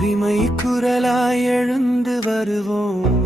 உரிமை குரலாய் எழுந்து வருவோம்.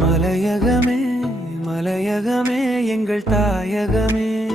மலையகமே மலையகமே எங்கள் தாயகமே.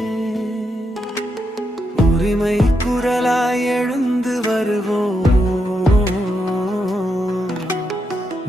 உரிமை குரலாய் எழுந்து வருவோம்.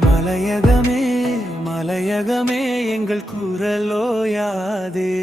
மலையகமே மலையகமே எங்கள் குரலோயாதே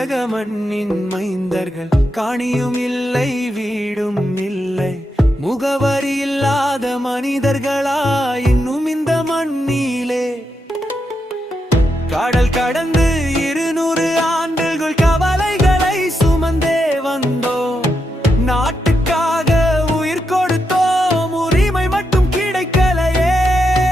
மலையக மண்ணின் மைந்தர்கள். காணியும் இல்லை வீடும் இல்லை. முகவரி இல்லாத மனிதர்களா இன்னும் இந்த மண்ணிலே. கடல் கடந்து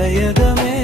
மலையகமே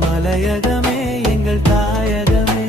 மலையகமே எங்கள் தாயகமே.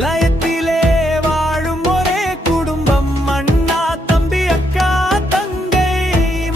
லயத்திலே வாழும் ஒரே குடும்பம் அண்ணா தம்பி அக்கா தங்கை.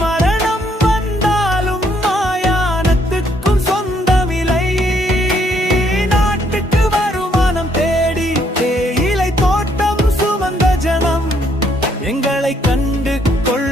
மரணம் வந்தாலும் மாயானத்துக்கும் சொந்தமில்லை. நாட்டுக்கு வருமானம் தேடி தேயிலை தோட்டம் சுமந்த ஜனம். எங்களை கண்டு கொள்